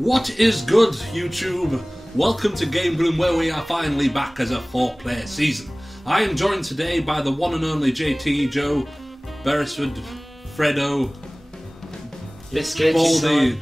What is good, YouTube? Welcome to GameBloom, where we are finally back as a four-player season. I am joined today by the one and only JT, Joe, Beresford, Fredo, Biscuits. Baldy,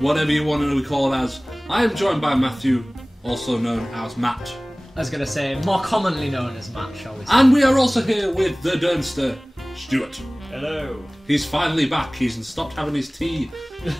whatever you want to call it as. I am joined by Matthew, also known as Matt. I was gonna say more commonly known as Matt, shall we say? And we are also here with the Dunster, Stuart. Hello. He's finally back. He's stopped having his tea.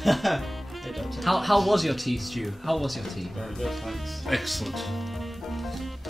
Hey, don't How, how was your tea, Stew? How was your tea? Very good, thanks. Excellent.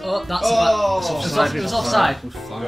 Oh, that's Oh! about, it was, Offside, off, it was offside. We're fine.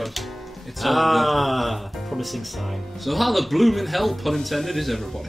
It's all good. Ah, promising sign. So how the blooming hell, pun intended, is everybody?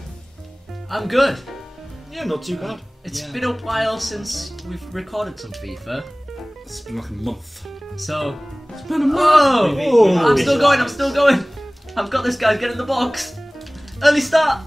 I'm good. Yeah, not too bad. It's Yeah. been a while since we've recorded some FIFA, It's been like a month. so. It's been a month. Oh! Oh. I'm still going, I'm still going! I've got this guy, get in the box! Early start!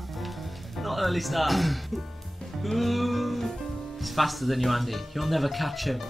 Not early start. He's faster than you, Andy. You'll never catch him.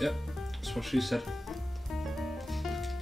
Yep, that's what she said.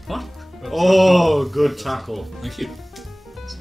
What? Oh, good tackle. Thank you.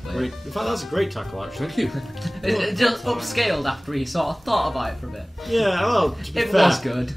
Great. In fact, that's a great tackle, actually. Thank you. It, it just upscaled after he sort of thought about it for a bit. Yeah, well, to be It fair, was good.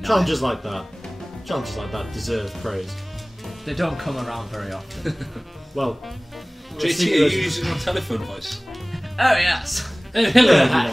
No, challenges like that, challenges like that deserve praise. they don't come around very often. Well, let's JT, see are you using your telephone voice? Oh, yes. Hey, hello. Hello.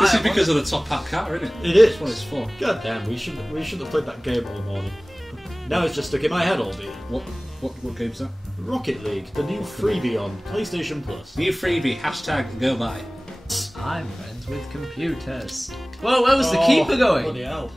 This I is because of the top hat car, isn't it? It is. That's what it's for. God damn, we should we should have played that game all morning. Now it's just stuck in my head all day. What what what game's that? Rocket League, the new freebie on PlayStation Plus. New freebie, hashtag go buy. I'm friends with computers. Whoa, where was the Oh, keeper Bloody going? hell.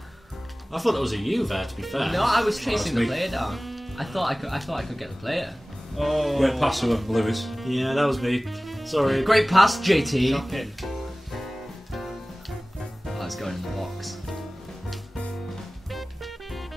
I thought that was a you there, to be fair. No, I was that's chasing the me. player down. I thought I could. I thought I could get the player. Oh. Great pass whoever blue is. Yeah, that was me. Sorry. Great pass, JT. Shocking. Oh, it's going in the box.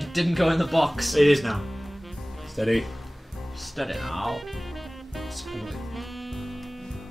It didn't go in the box. It is now. Steady. Steady now.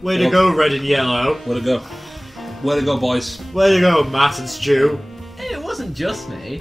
Way to go, red and yellow. Where to go? Where to go, boys? Way to go, Matt and Stew. Hey, it wasn't just me.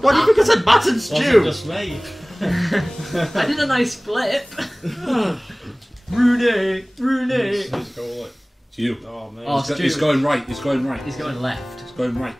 What do you think I said, Matt and Wasn't just me. I did a nice flip. Rooney, Rooney. Who's goal it? It's you. Oh, man. Oh, He's, go- he's going right. He's going right. He's going left. He's going right.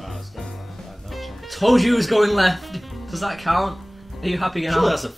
Ah, it's going right. No. Told you he was going left. Does that count? Are you happy Surely now? that's a.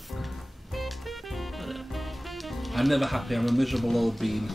I'm never happy. I'm a miserable old bean.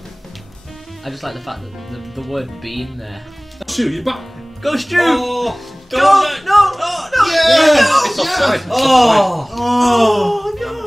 I just like the fact that the, the word bean there. Stu, you back? Go Stu! Oh! Go! Go! on, No! No! No! Yeah! It's offside. It's offside. Oh! Oh, no!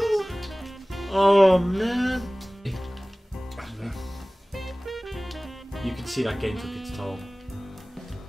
Oh man! I don't know. You can see that game took its toll.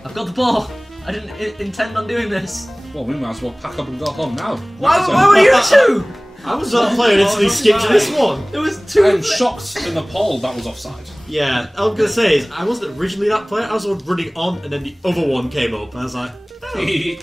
I've got the ball. I didn't I- intend on doing this. Well, we might as well pack up and go home now. Why, That's why were you two? I was on playing until he Oh, skipped to this one. There was two. I'm shocked and appalled that was offside. Yeah, I was gonna say is I wasn't originally that player. I was the one running on, and then the other one came up, and I was like, oh.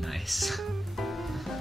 Nice.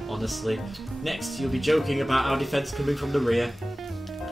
honestly. Next, you'll be joking about our defense coming from the rear.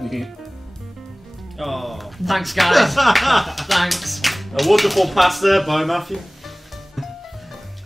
Mm-hmm. Oh. Thanks, guys. Thanks. A wonderful pass there by Matthew.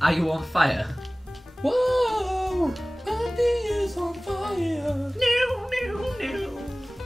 Are you on fire? Whoa! Andy is on fire.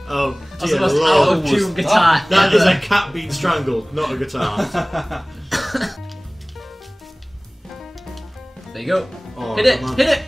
Oh, That's dear the most lord. out of tune guitar. That is a cat being strangled, not a guitar. There you go. Oh, Hit it! come on. Hit it!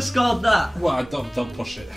Have scored that. Well, don't, don't push it.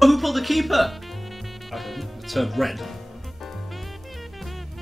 Oh, who pulled the keeper? I didn't. It turned red.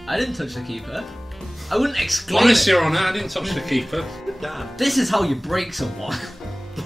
I didn't touch the keeper. I wouldn't exclaim. Honest, it. Your Honour, I didn't touch the keeper. Damn. This is how you break someone.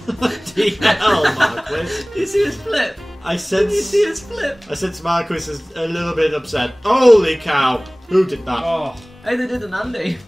Bloody hell, Marquis. you see his flip? I said. You see his flip? I sense Marquis is a little bit upset. Holy cow! Who did that? Oh. Hey, they did an Andy.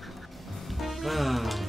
Ah.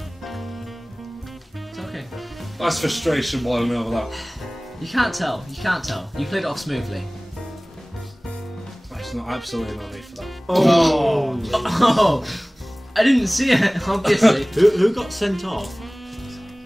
It's okay. That's frustration boiling over that. You can't tell. You can't tell. You played it off smoothly. It's not absolutely no need for that. Oh. Oh, I didn't see it. Obviously, Who, who got sent off?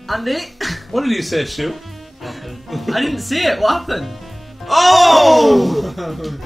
Andy. What did you say, Stu? I didn't see it. What happened? Oh! That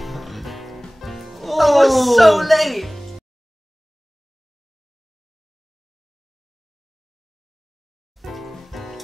was so oh. late.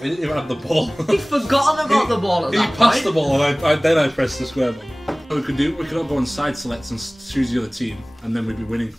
He didn't even have the ball. He'd forgotten about the ball at he that passed point. the ball, and I, I, then I pressed the square button. What we could do, we could all go on side selects and choose the other team, and then we'd be winning.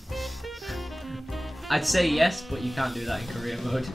I'd say yes, but you can't do that in career mode.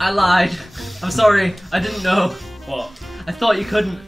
I lied. I'm sorry. I didn't know. What? I thought you couldn't.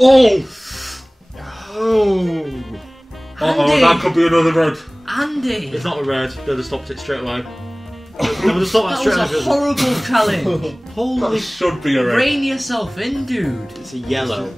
Oh! Oh. Uh-oh, that could be another red. Andy! It's not a red. They'd have stopped it straight away. They would have stopped that That was a away. horrible challenge. That should be a red. Rein yourself in, dude. It's a yellow.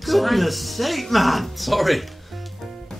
Goodness sake, man! Sorry.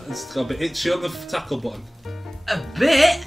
It's got a bit itchy on the tackle button. A bit?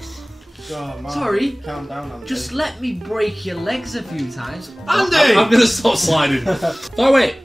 Oh, man. Sorry. Calm down, Andy. Just let me break your legs a few times. Andy! I'm, I'm gonna stop sliding. oh wait.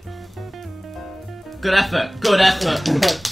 Good effort. Good effort.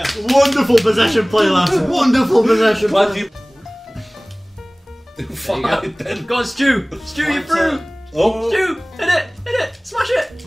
Yeah. Wonderful possession play, lads. Wonderful possession Why play. do you... There you Fine go. then. Go on, Stu. Stu, you're through. Oh. Stu, hit it. Hit it. Smash it.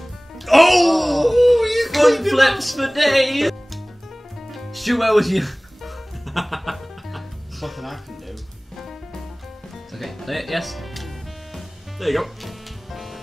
Oh! You Front cleaned it flips for days. Stu, where was you? There's nothing I can do. Okay, play it. Yes. There you go.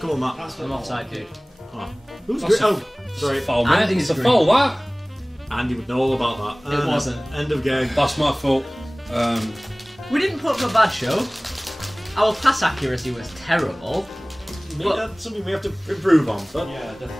Come on, Matt. Ah. That's I'm offside, dude. Oh. Who's That's green? a- Oh, sorry. Foul, mate. Andy's It's a foul, that. Andy would know all about that. It Uh, wasn't. End of game. That's my fault. Um, We didn't put up a bad show. Our pass accuracy was terrible. Maybe that's something we have to improve on. But Yeah, definitely.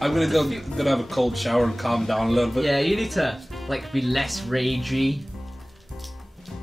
I'm gonna go. Gonna have a cold shower and calm down a little bit. Yeah, you need to like be less ragey.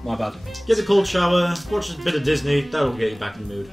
My bad. get a cold shower, watch a bit of Disney. That'll get you back in the mood.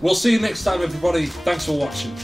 We'll see you next time, everybody. Thanks for watching.